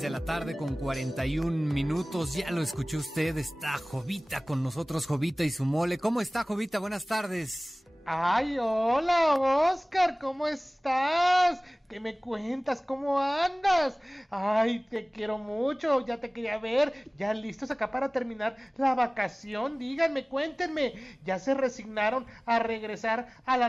6 de la tarde con 41 minutos. Ya lo escuchó usted. Está Jovita con nosotros, Jovita y su mole. ¿Cómo está, Jovita? Buenas tardes. Ay, hola, Oscar, ¿cómo estás? ¿Qué me cuentas? ¿Cómo andas? Ay, te quiero mucho, ya te quería ver. Ya listos acá para terminar la vacación. Díganme, cuéntenme, ¿ya se resignaron a regresar a la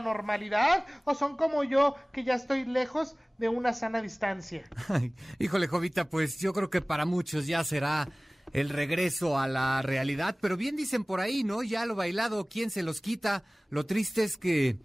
normalidad? ¿O son como yo, que ya estoy lejos de una sana distancia? Ay, híjole, Jovita, pues yo creo que para muchos ya será el regreso a la realidad, pero bien dicen por ahí, ¿no? Ya lo bailado, ¿quién se los quita? Lo triste es que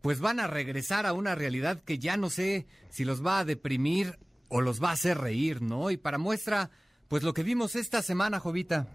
pues van a regresar a una realidad que ya no sé si los va a deprimir o los va a hacer reír, ¿no? Y para muestra, pues lo que vimos esta semana, Jovita.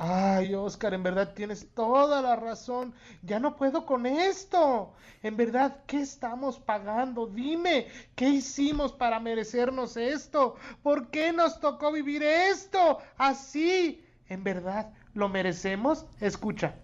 Ay, Oscar, en verdad tienes toda la razón. Ya no puedo con esto. En verdad, ¿qué estamos pagando? Dime, ¿qué hicimos para merecernos esto? ¿Por qué nos tocó vivir esto así? En verdad, ¿lo merecemos? Escucha.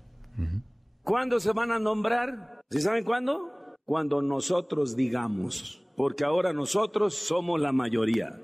¿Cuándo se van a nombrar? ¿Sí saben cuándo? Cuando nosotros digamos, porque ahora nosotros somos la mayoría.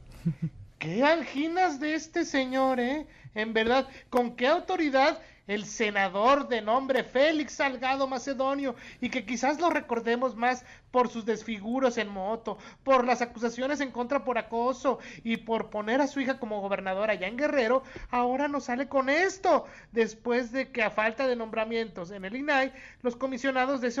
¿Qué anginas de este señor, eh? En verdad, ¿con qué autoridad el senador de nombre Félix Salgado Macedonio y que quizás lo recordemos más por sus desfiguros en moto, por las acusaciones en contra por acoso y por poner a su hija como gobernadora allá en Guerrero, ahora nos sale con esto, después de que a falta de nombramientos en el INAI, los comisionados de ese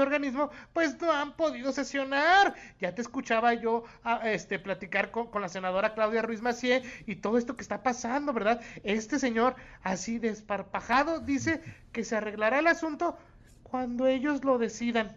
organismo pues no han podido sesionar. Ya te escuchaba yo a, este, platicar con, la senadora Claudia Ruiz Macié y todo esto que está pasando, ¿verdad? Este señor así desparpajado que se arreglará el asunto cuando ellos lo decidan.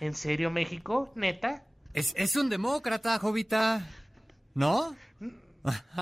¿En serio, México? ¿Neta? Es, es un demócrata, Jovita. ¿No?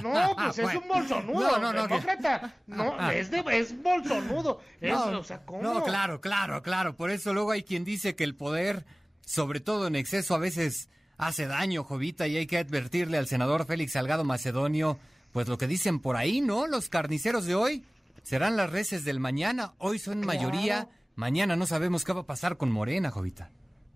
No, pues es un bolsonudo, no, no, no, demócrata. No, es, de, es bolsonudo. Es, No, o sea, ¿cómo? No, claro, claro, claro. Por eso luego hay quien dice que el poder, sobre todo en exceso, a veces hace daño, Jovita, y hay que advertirle al senador Félix Salgado Macedonio, pues lo que dicen por ahí, ¿no? Los carniceros de hoy serán las reces del mañana. Hoy son Claro. mayoría. Mañana no sabemos qué va a pasar con Morena, Jovita.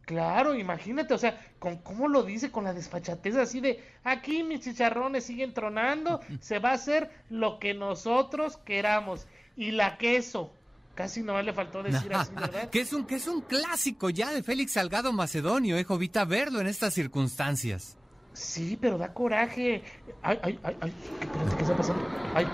Claro, imagínate, o sea, con cómo lo dice, con la desfachatez así de aquí mis chicharrones siguen tronando, se va a hacer lo que nosotros queramos. Y la queso, casi no le faltó decir así, ¿verdad? que es un que es un clásico ya de Félix Salgado Macedonio, eh, Jovita, verlo en estas circunstancias. Sí, pero da coraje. Ay, ay, ay, ay, ¿qué, espérate, ¿qué está pasando? Ay,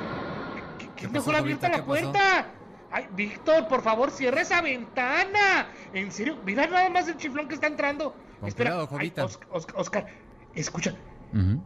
¿qué, qué, ¿Qué dejó pasó, abierta la puerta? Ay, Víctor, por favor, cierra esa ventana. En serio, mira nada más el chiflón que está entrando. Con Espera, cuidado, ay, Jovita. Os- Os- Oscar, escucha,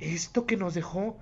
esto que nos dejó,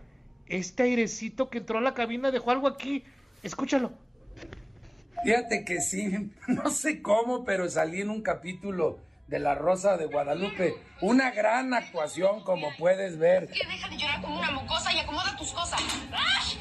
este airecito que entró a la cabina dejó algo aquí. Escúchalo. Fíjate que sí, no sé cómo, pero salí en un capítulo de La Rosa de Guadalupe. Una gran actuación, como puedes ver. Que deja de llorar como una mocosa y acomoda tus cosas. ¡Ash!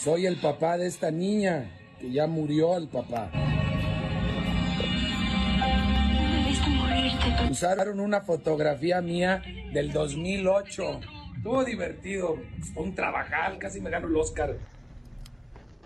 Soy el papá de esta niña, que ya murió el papá. Usaron una fotografía mía del 2008. Estuvo divertido. Fue un trabajal, casi me gano el Oscar.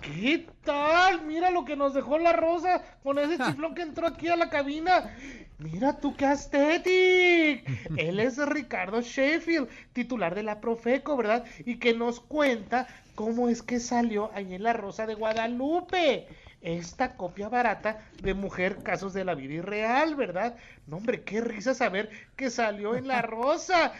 ¿Qué tal? Mira lo que nos dejó la rosa con ese chiflón que entró aquí a la cabina. Mira tú qué aesthetic. Él es Ricardo Sheffield, titular de la Profeco, ¿verdad? Y que nos cuenta cómo es que salió ahí en la Rosa de Guadalupe. Esta copia barata de Mujer Casos de la Vida Irreal, ¿verdad? No, hombre, qué risa saber que salió en la Rosa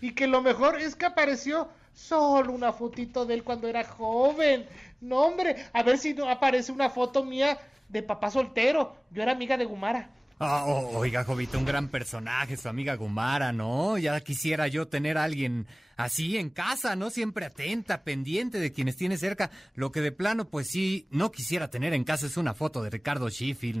y que lo mejor es que apareció solo una fotito de él cuando era joven. No, hombre, a ver si no aparece una foto mía de papá soltero. Yo era amiga de Gumara. Ah, o- oiga, Jovita, un gran personaje, su amiga Gumara, ¿no? Ya quisiera yo tener a alguien así en casa, ¿no? Siempre atenta, pendiente de quienes tiene cerca. Lo que de plano, pues sí, no quisiera tener en casa es una foto de Ricardo Sheffield,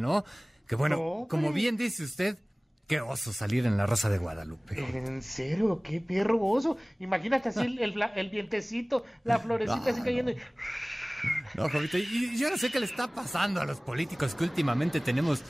¿no? Que bueno, No, como bien dice usted, qué oso salir en la Rosa de Guadalupe. En serio, qué perro oso. Imagínate así el, el, vientecito, la florecita así cayendo. y- No, Jovita, y y yo no sé qué le está pasando a los políticos que últimamente tenemos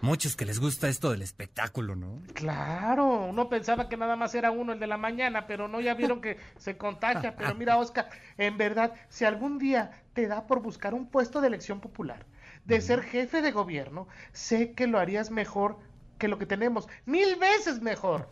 muchos que les gusta esto del espectáculo, ¿no? Claro, uno pensaba que nada más era uno el de la mañana, pero no, ya vieron que se contagia. Pero mira, Oscar, en verdad, si algún día te da por buscar un puesto de elección popular, de ser jefe de gobierno, sé que lo harías mejor que lo que tenemos, mil veces mejor.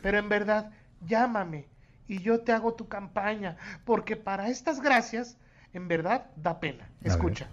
Pero en verdad, llámame y yo te hago tu campaña, porque para estas gracias, en verdad, da pena. Escucha.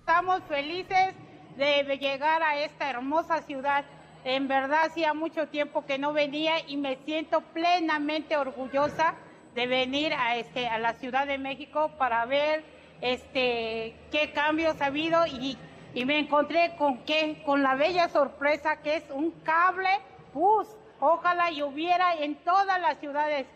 Estamos felices de llegar a esta hermosa ciudad. En verdad hacía mucho tiempo que no venía y me siento plenamente orgullosa de venir a este a la Ciudad de México para ver este qué cambios ha habido y, y me encontré con qué con la bella sorpresa que es un cable bus. Ojalá y hubiera en todas las ciudades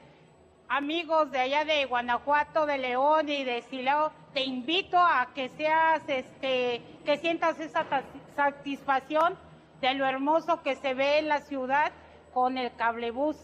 amigos de allá de Guanajuato, de León y de Silao, te invito a que seas, este, que sientas esa satisfacción de lo hermoso que se ve en la ciudad con el cablebús.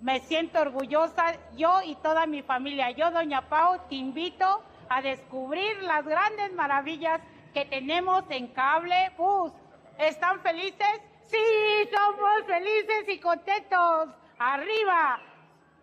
Me siento orgullosa, yo y toda mi familia. Yo, Doña Pau, te invito a descubrir las grandes maravillas que tenemos en Cablebús. ¿Están felices? Sí, somos felices y contentos. Arriba,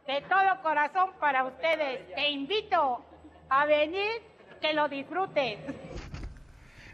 de todo corazón para ustedes. Te invito a venir, que lo disfruten.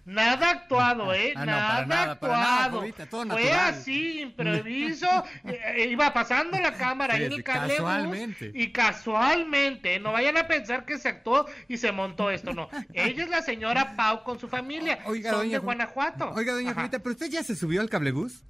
Nada actuado, ¿eh? Ah, nada, nada, nada, actuado. Jovita, todo Fue así, improviso. eh, eh, iba pasando la cámara ahí en sí, el cable casualmente. Y casualmente, no vayan a pensar que se actuó y se montó esto, no. Ella es la señora Pau con su familia. Oiga, Son doña de Ju- Guanajuato. Oiga, doña. Jovita, ¿pero usted ya se subió al cablebús?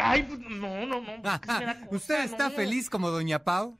Ay, pues, no, no, no. ¿Usted está no. feliz como doña Pau?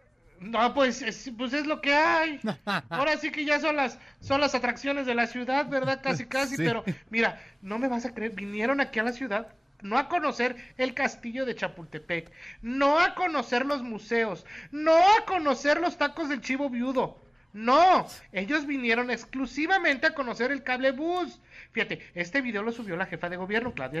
No, pues es, pues es lo que hay. Ahora sí que ya son las son las atracciones de la ciudad, ¿verdad? Casi, casi. Sí. Pero mira, no me vas a creer, vinieron aquí a la ciudad no a conocer el castillo de Chapultepec, no a conocer los museos, no a conocer los tacos del chivo viudo. No, ellos vinieron exclusivamente a conocer el cable bus. Fíjate, este video lo subió la jefa de gobierno, Claudia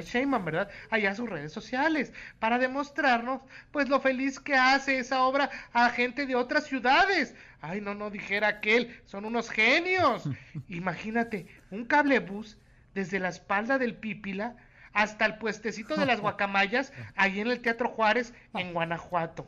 Sheinbaum, ¿verdad? Allá a sus redes sociales, para demostrarnos, pues, lo feliz que hace esa obra a gente de otras ciudades. Ay, no, no dijera aquel, son unos genios. Imagínate, un cable bus desde la espalda del Pípila hasta el puestecito de las guacamayas, ahí en el Teatro Juárez, en Guanajuato.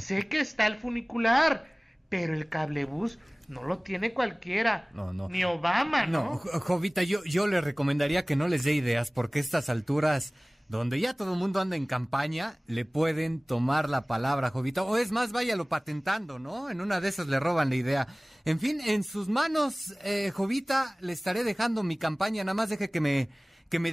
Sé que está el funicular, pero el cablebús no lo tiene cualquiera. No, no. Ni Obama, ¿no? No, Jo- Jovita, yo, yo le recomendaría que no les dé ideas, porque a estas alturas, donde ya todo el mundo anda en campaña, le pueden tomar la palabra, Jovita. O es más, váyalo patentando, ¿no? En una de esas le roban la idea. En fin, en sus manos, eh, Jovita, le estaré dejando mi campaña. Nada más deje que me, que me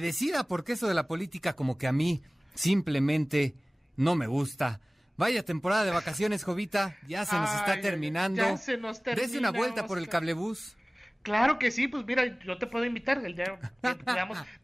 decida, porque eso de la política como que a mí simplemente no me gusta. Vaya temporada de vacaciones, Jovita. Ya se nos Ay, está terminando. ya se nos Dese una vuelta por el cablebús. Claro que sí, pues mira, yo te puedo invitar. El día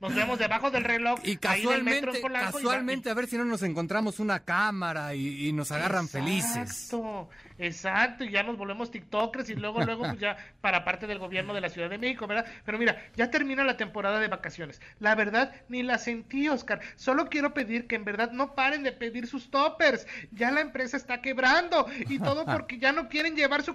nos vemos debajo del reloj. Y ahí en el metro casualmente, y va- casualmente a ver si no nos encontramos una cámara y, y nos agarran felices. Exacto, exacto, y ya nos volvemos tiktokers y luego, luego, pues ya para parte del gobierno de la Ciudad de México, ¿verdad? Pero mira, ya termina la temporada de vacaciones. La verdad, ni la sentí, Oscar. Solo quiero pedir que en verdad no paren de pedir sus toppers. Ya la empresa está quebrando y todo porque ya no quieren llevar su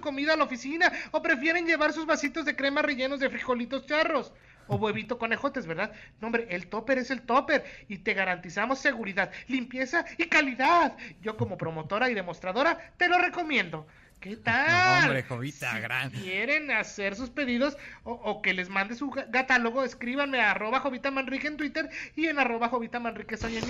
comida a la oficina o prefieren llevar sus vasitos de crema rellenos de frijolitos charros. O huevito conejotes, ¿verdad? No, hombre, el topper es el topper y te garantizamos seguridad, limpieza y calidad. Yo como promotora y demostradora te lo recomiendo. ¿Qué tal? hombre, Jovita, si gran. quieren hacer sus pedidos o, o que les mande su catálogo, escríbanme a arroba Jovita Manrique en Twitter y en arroba Jovita Manrique Soy en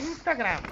Instagram.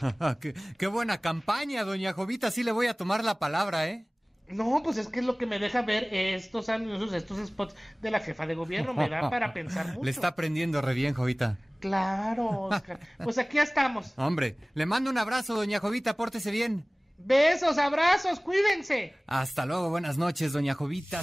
qué, qué buena campaña, doña Jovita. Sí le voy a tomar la palabra, ¿eh? No, pues es que es lo que me deja ver estos anuncios, estos spots de la jefa de gobierno. Me da para pensar mucho. Le está aprendiendo re bien, Jovita. Claro, Oscar. Pues aquí estamos. Hombre, le mando un abrazo, doña Jovita. Pórtese bien. Besos, abrazos, cuídense. Hasta luego. Buenas noches, doña Jovita.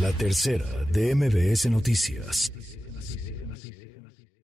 La tercera de MBS Noticias.